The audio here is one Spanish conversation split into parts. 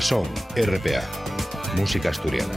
Al Son, RPA. Música asturiana.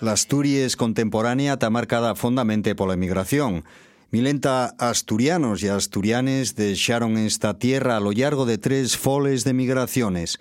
La Asturias contemporánea está marcada fondamente por la emigración. Milenta asturianos y asturianes dejaron esta tierra a lo largo de tres foles de migraciones.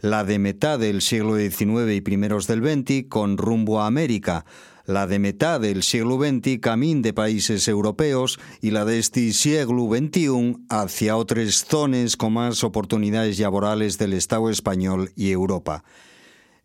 La de mitad del siglo XIX y primeros del XX con rumbo a América, la de mitad del siglo XX camín de países europeos y la de este siglo XXI hacia otras zonas con más oportunidades laborales del Estado español y Europa.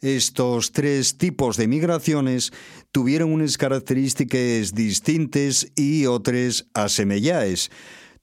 Estos tres tipos de migraciones tuvieron unas características distintas y otras asemelladas.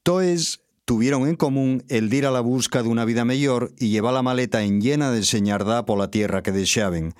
Toes tuvieron en común el ir a la busca de una vida mejor y llevar la maleta en llena de señardá por la tierra que deseaban.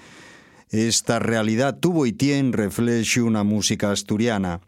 Esta realidad tuvo y tiene reflejo una música asturiana.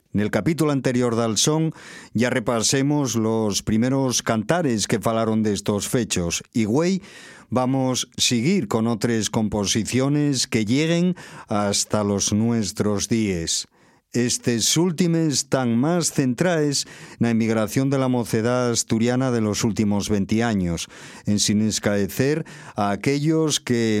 En el capítulo anterior del son ya repasemos los primeros cantares que falaron de estos fechos y güey vamos a seguir con otras composiciones que lleguen hasta los nuestros días. Estes últimes están más centradas en la emigración de la mocedad asturiana de los últimos 20 años, en sin escaecer a aquellos que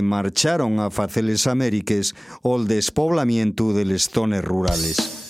marcharon a faceles amériques o el despoblamiento de les zonas rurales.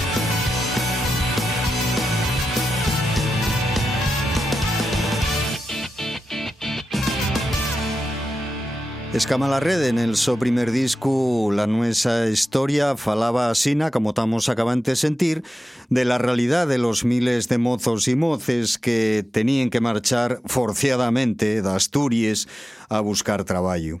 Escamalarrede, en el so primer disco La Nuestra Historia, falaba asina, como estamos acabando de sentir, de la realidad de los miles de mozos y moces que tenían que marchar forciadamente de Asturias a buscar trabajo.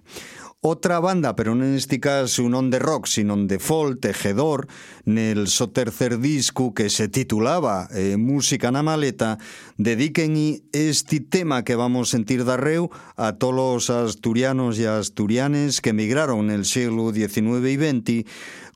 Otra banda, pero en este caso un de rock, sino de folk, tejedor, el so tercer disco que se titulaba eh, Música na maleta, dediquen este tema que vamos a sentir reu a todos los asturianos y asturianes que emigraron en el siglo XIX y XX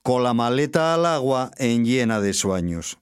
con la maleta al agua en llena de sueños.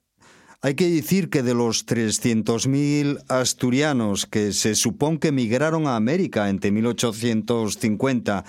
Hay que decir que de los 300.000 asturianos que se supone que emigraron a América entre 1850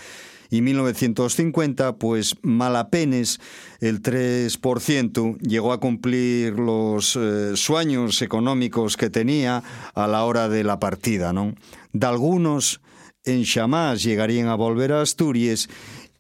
y 1950, pues malapenes el 3% llegó a cumplir los eh, sueños económicos que tenía a la hora de la partida, ¿no? De algunos en chamás llegarían a volver a Asturias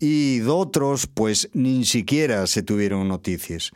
y de otros, pues ni siquiera se tuvieron noticias.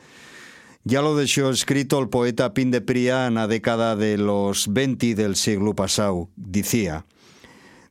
Ya lo dejó escrito el poeta Pin de Pria en la década de los 20 del siglo pasado. Decía,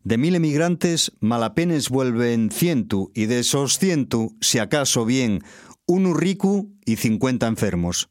de mil emigrantes, malapenes vuelven ciento, y de esos ciento, si acaso bien, uno rico y cincuenta enfermos.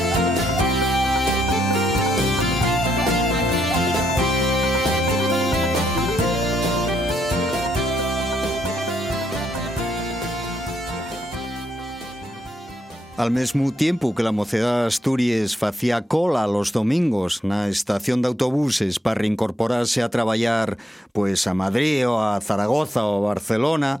Al mesmo tiempo que la mocedad Asturias facía cola los domingos na estación de autobuses para reincorporarse a trabajar pues a Madrid o a Zaragoza o Barcelona,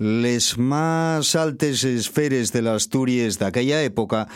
les más altes esferes de las Asturias de aquella época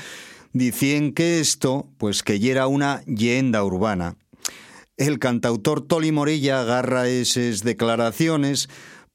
decían que esto, pues que ya era una leyenda urbana. El cantautor Toli Morilla agarra esas declaraciones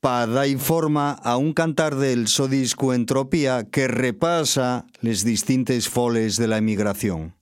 para dar forma a un cantar del so disco Entropía que repasa les distintes foles de la emigración.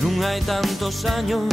No hay tantos años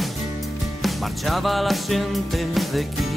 marchaba la gente de aquí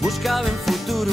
buscaba en futuro,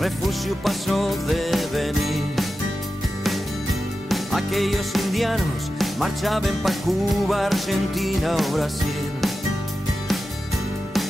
refugio pasó de venir. Aquellos indianos marchaban para Cuba, Argentina o Brasil.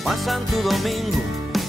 Pasan tu domingo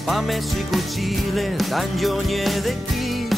pa México, Chile, tan yoñe de aquí,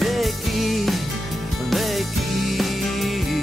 de aquí, de aquí.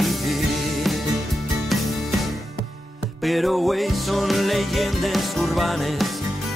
Pero güey, son leyendas urbanas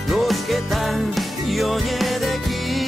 los que están yo de aquí,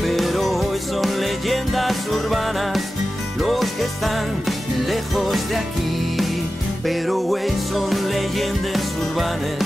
pero hoy son leyendas urbanas, los que están lejos de aquí, pero hoy son leyendas urbanas,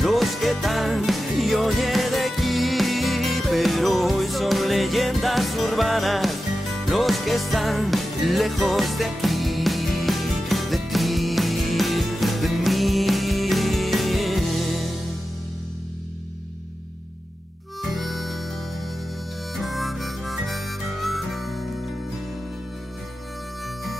los que están yo de aquí, pero hoy son leyendas urbanas, los que están lejos de aquí.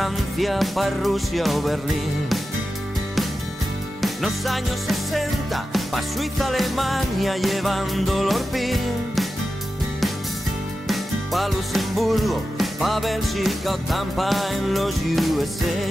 Francia, pa' Rusia o Berlín. Los años 60, pa' Suiza, Alemania, llevando el orpín. Pa' Luxemburgo, pa' Bélgica o Tampa en los USA.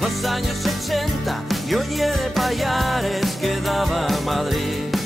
Los años 80, yo oye de Payares quedaba Madrid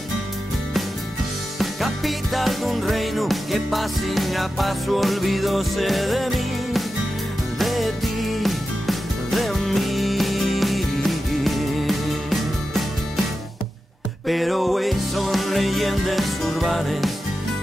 capital de un reino que pase a paso olvidóse de mí,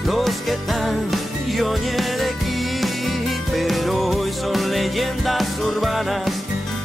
los que están yoñe de aquí, pero hoy son leyendas urbanas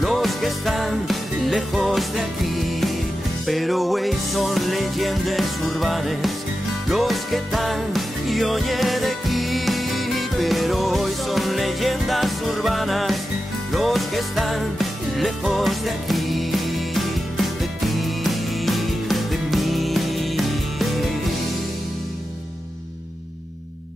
los que están lejos de aquí, pero hoy son leyendas urbanas los que están oye de aquí, pero hoy son leyendas urbanas, los que están lejos de aquí.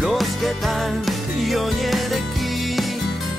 Los que están y oye de aquí.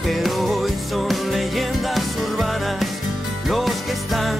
Pero hoy son leyendas urbanas los que están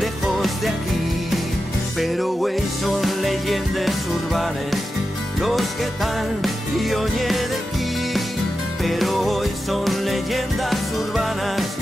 lejos de aquí. Pero güey, son leyendas urbanas los que están y oye de aquí. Pero hoy son leyendas urbanas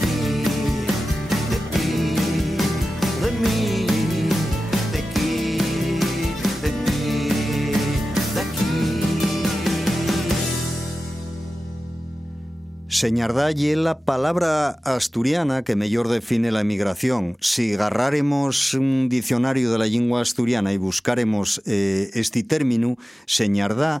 Señardalle la palabra asturiana que mejor define la emigración. Si agarráremos un diccionario de la lengua asturiana y buscáremos eh, este término, señardá,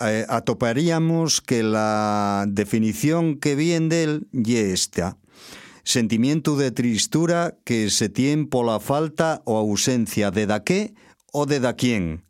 eh, atoparíamos que la definición que viene de él y esta. sentimiento de tristura que se tiene la falta o ausencia de da qué o de da quién.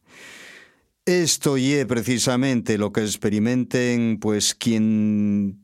Esto y precisamente lo que experimenten pues quien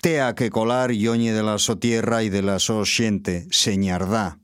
tea que colar yoñe de la so tierra y de la so xente, señardá.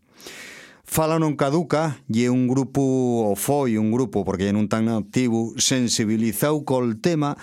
Fala non caduca e un grupo, o foi un grupo, porque non tan activo, sensibilizou col tema,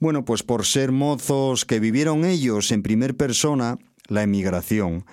bueno, pues por ser mozos que vivieron ellos en primer persona la emigración.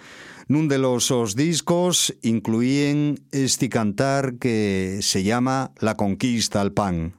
Nun de los os discos incluían este cantar que se llama La conquista al pan.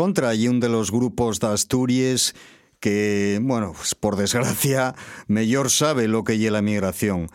Escontra y un de los grupos de Asturias que, bueno, pues por desgracia, mejor sabe lo que lleva la migración.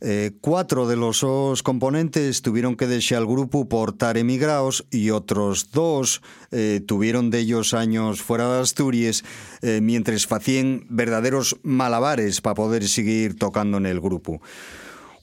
Eh, cuatro de los dos componentes tuvieron que dejar el grupo por estar emigrados y otros dos eh, tuvieron de ellos años fuera de Asturias eh, mientras hacían verdaderos malabares para poder seguir tocando en el grupo.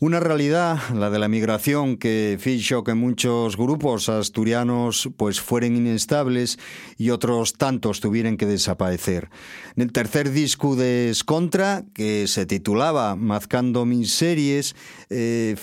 Una realidad, la de la migración, que fichó que muchos grupos asturianos pues fueran inestables y otros tantos tuvieran que desaparecer. En el tercer disco de Escontra, que se titulaba Mazcando mis series, eh,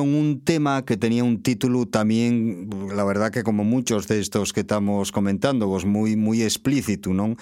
un tema que tenía un título también, la verdad que como muchos de estos que estamos comentando, pues muy, muy explícito, ¿no?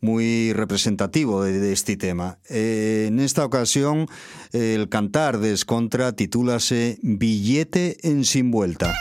muy representativo de, este tema. Eh, en esta ocasión, el cantar de Escontra titúlase Billete en sin vuelta.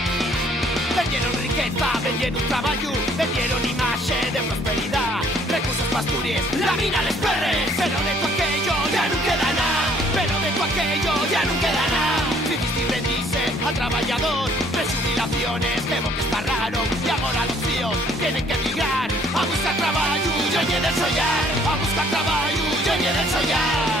Teñen un traballo, vendieron imaxe de prosperidad. Recursos pastures, la mina les perres Pero de tu aquello ya non queda nada. Pero de tu aquello ya non queda nada. Difícil rendirse al traballador Tres jubilaciones que bo que está raro Y agora los tíos tienen que migrar A buscar traballo, yo lle del sollar. A buscar traballo, yo lle del sollar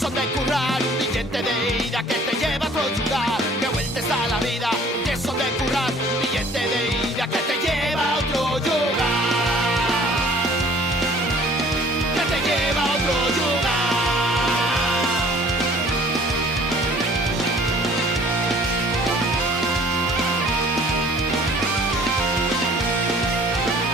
son de currar, un billete de ida que te lleva a otro lugar. Que vueltes a la vida,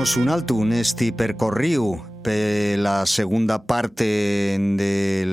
Un alto neste percorriu la segunda parte de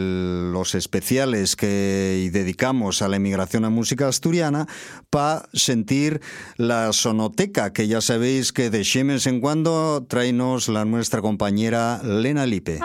los especiales que dedicamos a la emigración a música asturiana para sentir la sonoteca que ya sabéis que de vez en cuando traenos la nuestra compañera Lena Lipe.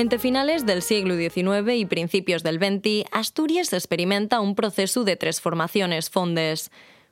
Entre finales del siglo XIX y principios del XX, Asturias experimenta un proceso de transformaciones fondes.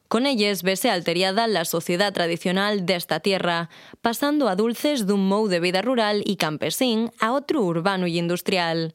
Con ellas vese alterada la sociedad tradicional de esta tierra, pasando a dulces de un modo de vida rural y campesín a otro urbano y industrial.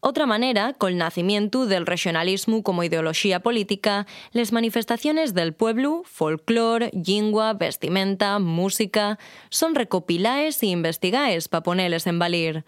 Otra manera, con el nacimiento del regionalismo como ideología política, las manifestaciones del pueblo, folclore, lingua, vestimenta, música, son recopilaes y investigaes para ponerles en valir.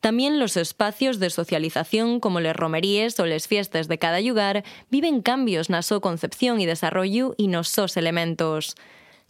También los espacios de socialización como les romeríes o les fiestas de cada lugar viven cambios na so concepción y desarrollo y nos elementos.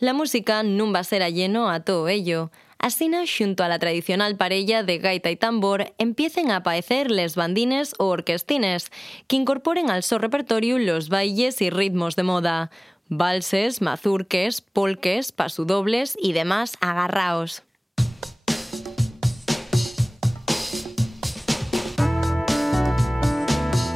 La música nun va lleno a todo ello. Asina, xunto a la tradicional parella de gaita y tambor, empiecen a aparecer les bandines o orquestines, que incorporen al so repertorio los bailes y ritmos de moda. Valses, mazurques, polques, pasudobles y demás agarraos.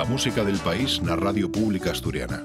La música del país na Radio Pública Asturiana.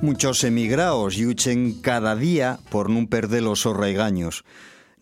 Muchos emigraos yuchen cada día por non perder los arraigaños.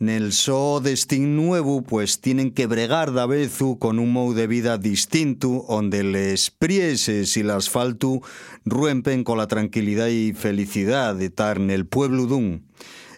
Nel so destín nuevo, pues tienen que bregar da vezu con un modo de vida distinto, onde les prieses y el asfalto ruempen con la tranquilidad y felicidad de estar nel pueblo dun.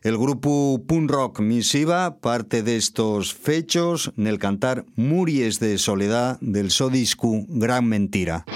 El grupo punk rock Misiva parte de estos fechos nel cantar Muries de Soledad del so disco Gran Mentira.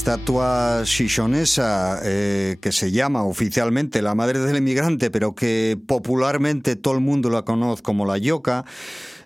Estatua shishonesa, eh, que se llama oficialmente la madre del inmigrante, pero que popularmente todo el mundo la conoce como la Yoka,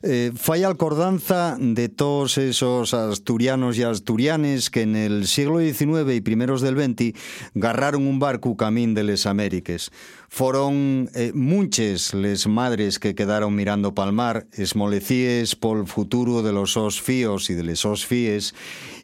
eh, falla alcordanza de todos esos asturianos y asturianes que en el siglo XIX y primeros del XX garraron un barco camín de les Américas. Fueron eh, muchas les madres que quedaron mirando palmar, esmolecíes por el futuro de los osfíos y de les osfíes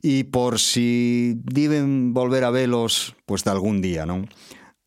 y por si deben volver a velos, pues de algún día, ¿no?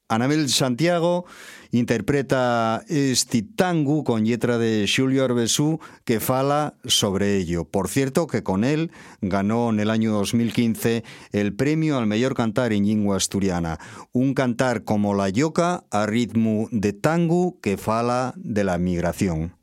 Anabel Santiago interpreta este tango con letra de Julio Arbesú que fala sobre ello. Por cierto que con él ganó en el año 2015 el premio al mejor cantar en lengua asturiana. Un cantar como la yoca a ritmo de tango que fala de la migración.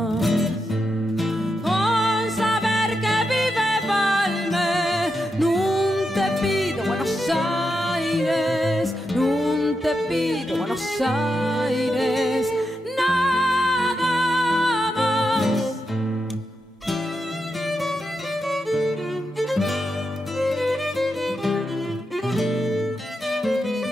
pido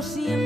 pero siempre.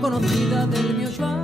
Conocida del mío Joan.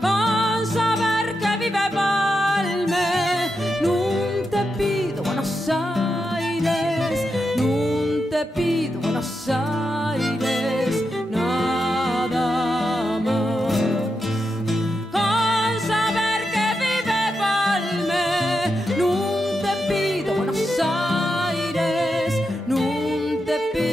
Con saber que vive Valme, no te pido Buenos Aires, no te pido Buenos Aires.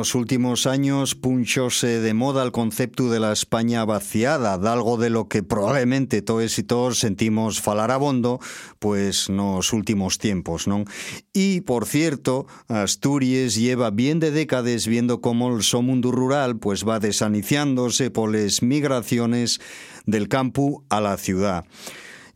Nos últimos años punxose de moda el concepto de la España vaciada, de algo de lo que probablemente todos y todos sentimos falar abondo, pues nos últimos tiempos, ¿no? Y, por cierto, Asturias lleva bien de décadas viendo cómo el so mundo rural pues va desaniciándose por las migraciones del campo a la ciudad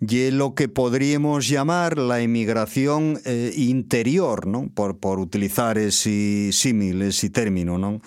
y lo que podríamos llamar la emigración eh, interior, ¿no? por, por utilizar ese símil, ese término. ¿no?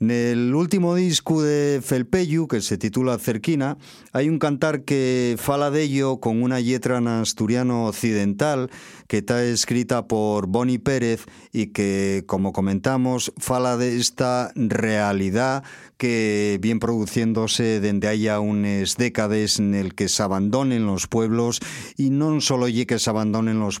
En el último disco de Felpeyu, que se titula Cerquina, hay un cantar que fala de ello con una letra en asturiano occidental que está escrita por Boni Pérez y que, como comentamos, fala de esta realidad que viene produciéndose desde haya unas décadas en el que se abandonen los pueblos y no solo ye que se abandonen los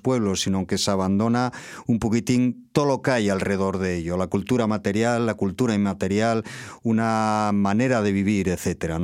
pueblos, sino que se abandona un poquitín todo lo que hay alrededor de ello, la cultura material, la cultura inmaterial, una manera de vivir, etcétera.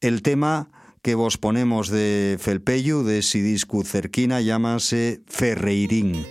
El tema que vos ponemos de Felpeyu, de Sidiscu Cerquina, llámase Ferreirín.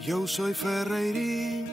Yo soy Ferreirín,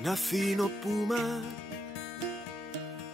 nací no Puma,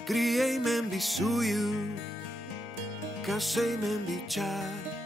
criei-me en Bisuyu, casei-me en Bichar.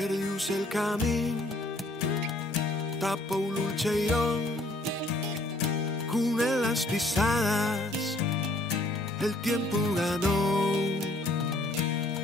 Perdius el tapo un lucheirón, con las pisadas, el tiempo ganó,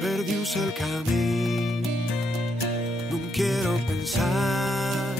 perdius el camino, no quiero pensar,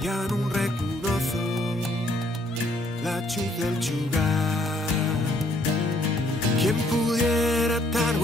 ya no reconozco la chuz del chugar. Quien pudiera estar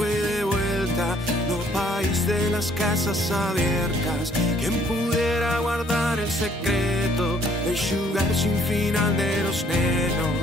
de las casas abiertas. Quien pudiera guardar el secreto del sugar sin final de los nenos.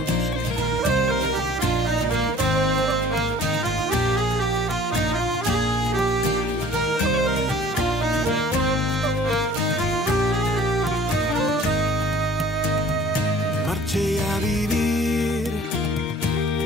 Marché a vivir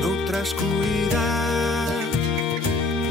otra oscuridad,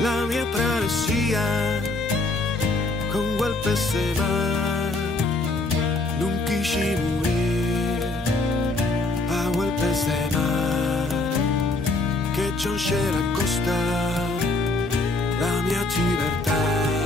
la mía travesía con golpes de mar, nunca quise morir a golpes de mar, que chonche la costa, la mía libertad.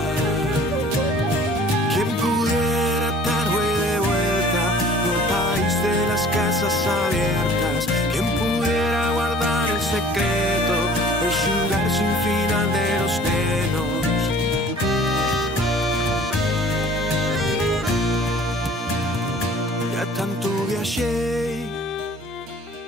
Tanto viajé,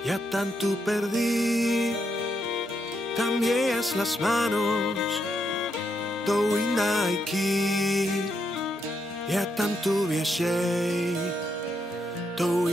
ya tanto perdí, también las manos, todo aquí. Ya tanto viajé, todo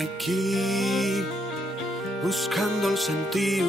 aquí, buscando el sentido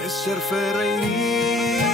de ser Ferreirín.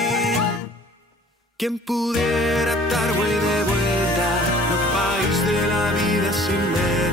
Quien pudiera güey de vuelta, el país de la vida sin metas.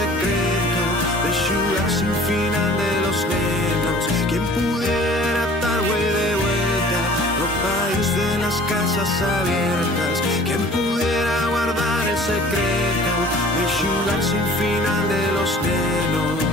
Secreto de sugar sin final de los nenos. Quien pudiera estar güey de vuelta, el país de las casas abiertas. Quien pudiera guardar el secreto de sugar sin final de los nenos.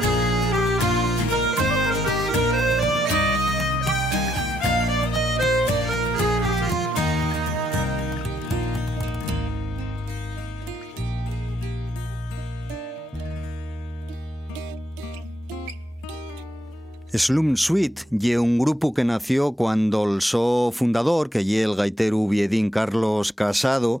Slum Suite ye un grupo que nació cuando el so fundador, que ye el gaitero viedín Carlos Casado,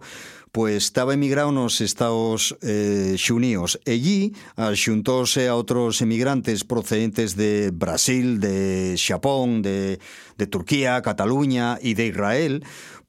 pues estaba emigrado nos Estados eh, Xunidos. Allí xuntóse a outros emigrantes procedentes de Brasil, de Xapón, de, Turquía, Cataluña e de Israel,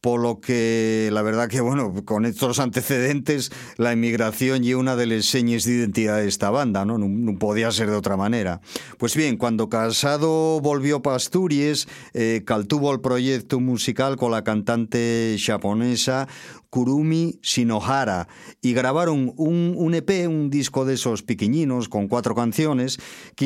polo que la verdad que, bueno, con estos antecedentes, la inmigración y una de las señas de identidad de esta banda, ¿no? No, podía ser de otra manera. Pues bien, cuando Casado volvió para Asturias, eh, caltuvo el proyecto musical con la cantante japonesa Kurumi Shinohara y grabaron un, un, EP, un disco de esos pequeñinos con cuatro canciones que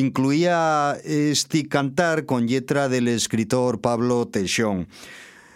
incluía este cantar con letra del escritor Pablo Teixón.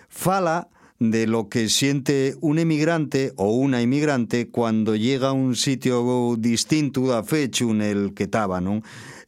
Fala de lo que siente un emigrante o una inmigrante cuando llega a un sitio distinto da fecho en el que estaba, ¿no?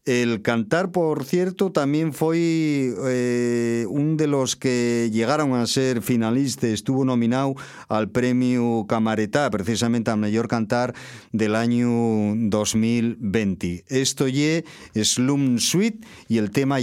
El cantar, por cierto, también fue eh, un de los que llegaron a ser finalistas, estuvo nominado al premio Camaretá, precisamente al mejor cantar del año 2020. Esto es Slum Suite y el tema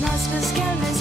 llámase L'Espeyu.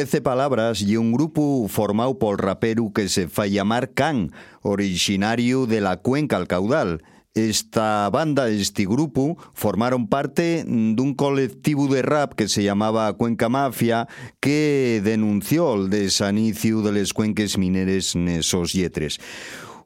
Trece Palabras y un grupo formado por rapero que se fue llamar Can, originario de la cuenca al caudal. Esta banda, este grupo, formaron parte de un colectivo de rap que se llamaba Cuenca Mafia, que denunció el desanicio de las cuenques mineres esos yetres.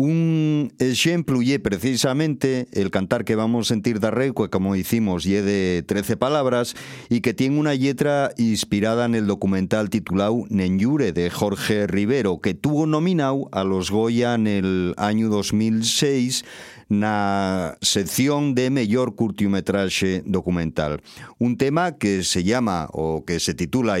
Un ejemplo y precisamente el cantar que vamos a sentir de Reque, como hicimos, y de 13 palabras, y que tiene una letra inspirada en el documental titulado Nenyure de Jorge Rivero, que tuvo nominado a los Goya en el año 2006 na sección de mellor curtiometraxe documental. Un tema que se llama o que se titula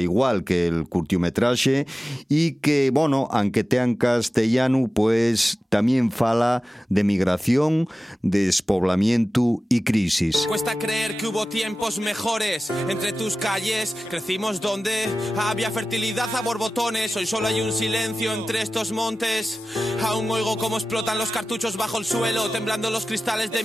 igual que el curtiometraxe y que, bueno, aunque tean castellano, pues también fala de migración, despoblamiento y crisis. Cuesta creer que hubo tiempos mejores entre tus calles. Crecimos donde había fertilidad a borbotones. Hoy solo hay un silencio entre estos montes. Aún oigo cómo explotan los cartuchos bajo el suelo, temblando los cristales de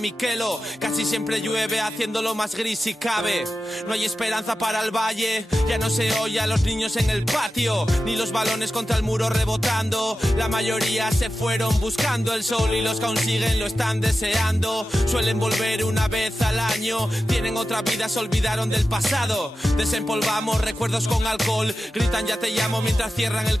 Miquelo. Casi siempre llueve, haciéndolo más gris si cabe. No hay esperanza para el valle, ya no se oye a los niños en el patio, ni los balones contra el muro rebotando. La mayoría se fueron buscando el sol y los que aún siguen lo están deseando. Suelen volver una vez al año, tienen otra vida, se olvidaron del pasado. Desempolvamos recuerdos con alcohol, gritan ya te llamo mientras cierran el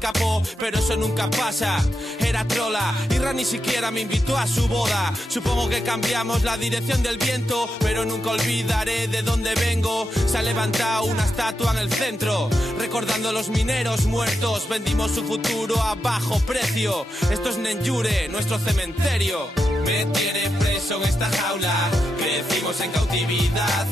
capó, pero eso nunca pasa. Era trola, Irra ni siquiera me invitó a su boda. Supongo que cambiamos la dirección del viento, pero nunca olvidaré de dónde vengo. Se ha levantado una estatua en el centro, recordando a los mineros muertos. Vendimos su futuro a bajo precio. Esto es Nenjure, nuestro cementerio. Me tiene preso en esta jaula, crecimos en cautividad.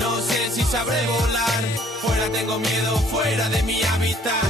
No sé si sabré volar, fuera tengo miedo, fuera de mi hábitat.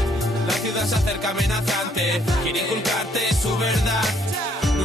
La ciudad se acerca amenazante, quiere inculcarte su verdad.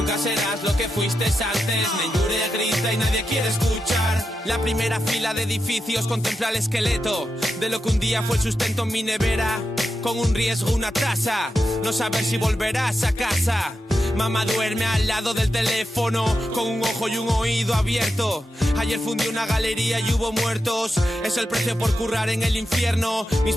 Nunca serás lo que fuiste antes. Nenyure grita y nadie quiere escuchar. La primera fila de edificios contempla el esqueleto de lo que un día fue el sustento en mi nevera. Con un riesgo, una tasa. No saber si volverás a casa. Mamá duerme al lado del teléfono con un ojo y un oído abierto. Ayer fundí una galería y hubo muertos. Es el precio por currar en el infierno. Mis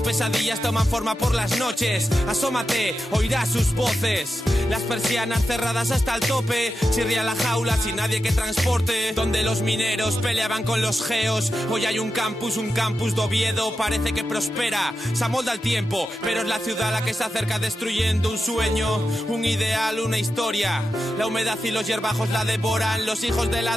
pesadillas toman forma por las noches. Asómate, oirás sus voces. Las persianas cerradas hasta el tope. Chirría la jaula sin nadie que transporte. Donde los mineros peleaban con los geos. Hoy hay un campus, un campus de Oviedo. Parece que prospera. Se amolda el tiempo, pero es la ciudad la que se acerca destruyendo un sueño, un ideal, una historia. La humedad y los hierbajos la devoran. Los hijos de la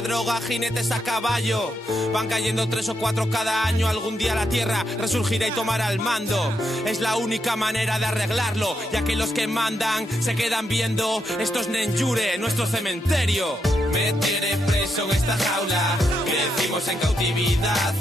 droga, jinetes a caballo. Van cayendo tres o cuatro cada año. Algún día la tierra resurgirá y tomará el mando. Es la única manera de arreglarlo, ya que los que mandan se quedan viendo. Esto es Nenjure, nuestro cementerio. Me tiene preso en esta jaula. Crecimos en cautividad.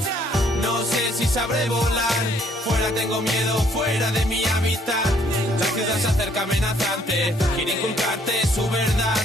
No sé si sabré volar. Fuera tengo miedo, fuera de mi hábitat. La ciudad se acerca amenazante. Quiere inculcarte su verdad.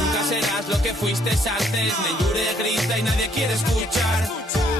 Nunca serás lo que fuiste antes. Nenyure grita y nadie quiere escuchar.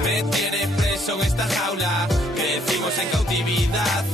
Me tiene preso en esta jaula. Crecimos en cautividad.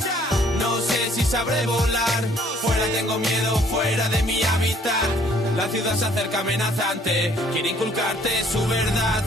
No sé si sabré volar. Fuera tengo miedo, fuera de mi hábitat. La ciudad se acerca amenazante. Quiere inculcarte su verdad.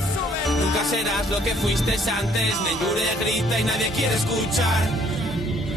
Nunca serás lo que fuiste antes. Nenyure grita y nadie quiere escuchar.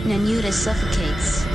Nanyuda suffocates,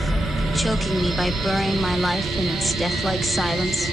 choking me by burying my life in its death-like silence.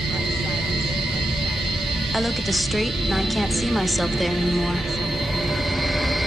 I look at the street and I can't see myself there anymore.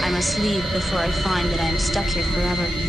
I must leave before I find that I am stuck here forever.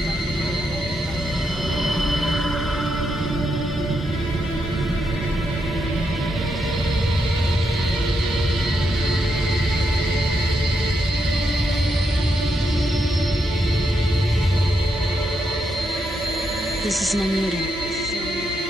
This is Namuda,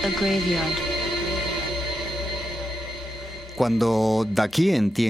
a graveyard.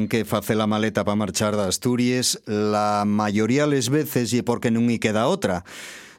Que hacer la maleta para marchar de Asturias, la mayoría las veces y porque no me queda otra.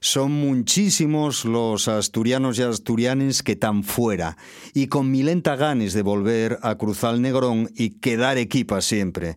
Son muchísimos los asturianos y asturianes que están fuera y con milenta ganes de volver a cruzar el Negrón y quedar equipa siempre.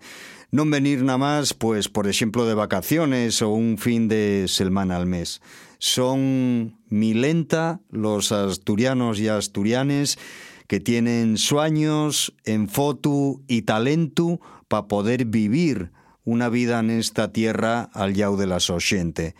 No venir nada más, pues, por ejemplo, de vacaciones o un fin de semana al mes. Son milenta los asturianos y asturianes que tienen sueños, en foto y talento para poder vivir una vida en esta tierra al yau de la xente.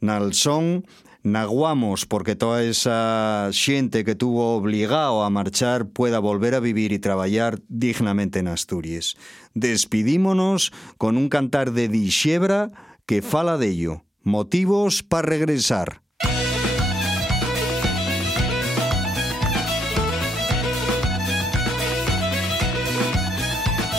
Nal son naguamos porque toda esa xente que tuvo obligado a marchar pueda volver a vivir y trabajar dignamente en Asturias. Despidímonos con un cantar de Dixebra que fala de ello. Motivos para regresar.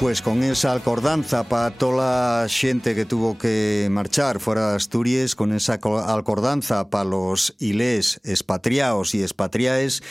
Pues con esa alcordanza para toda la gente que tuvo que marchar fuera de Asturias, con esa co- alcordanza para los ilés expatriados y expatriaes,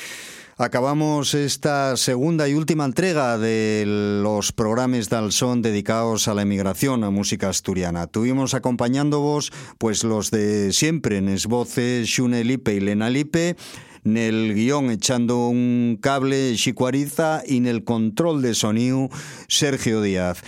acabamos esta segunda y última entrega de los programas son dedicados a la emigración a música asturiana. Tuvimos acompañándoos pues los de siempre, en es voces Xune Lipe y Lena Lipe, Nel guion echando un cable Xicuariza y en el control de sonido Sergio Díaz.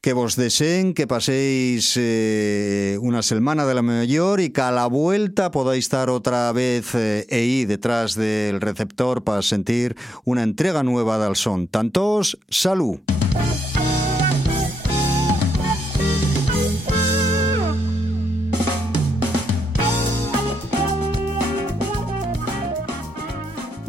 Que vos deseen que paséis eh, una semana de la mayor y que a la vuelta podáis estar otra vez eh, ahí detrás del receptor para sentir una entrega nueva del son. Tantos, salud.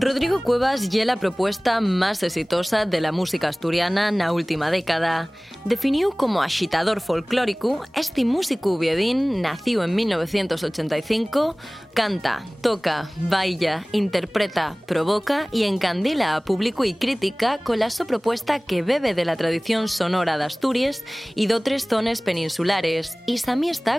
Rodrigo Cuevas lle la propuesta más exitosa de la música asturiana na última década. Definiu como axitador folclórico, este músico ubiedín nació en 1985, canta, toca, baila, interpreta, provoca y encandila a público y crítica con la su propuesta que bebe de la tradición sonora de Asturias y de tres zonas peninsulares, y samiesta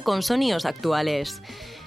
con sonidos actuales.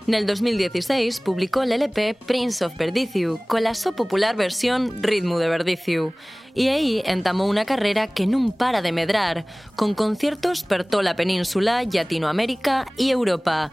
En el 2016 publicó el LP Prince of Verdiciu con la so popular versión Ritmo de Verdiciu y ahí entamó una carrera que no para de medrar, con conciertos per toda la península, Latinoamérica y Europa.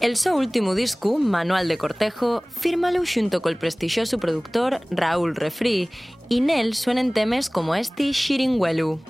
El so último disco, Manual de Cortejo, fírmalo xunto col prestigioso productor Raúl Refri y nel suenen temes como este Shiringuelu.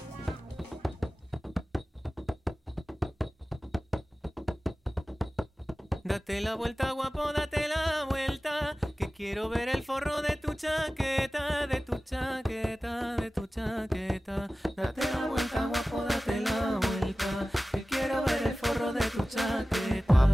Date la vuelta, guapo, date la vuelta. Que quiero ver el forro de tu chaqueta, de tu chaqueta, de tu chaqueta. Date la vuelta, guapo, date la vuelta. Que quiero ver el forro de tu chaqueta.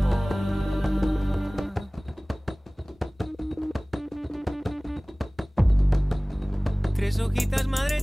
Tres hojitas, madre,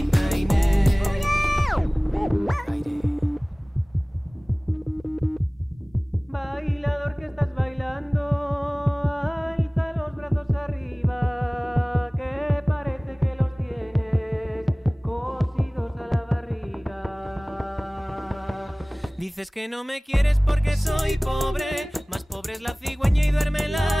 que no me quieres porque soy pobre, más pobre es la cigüeña y duerme la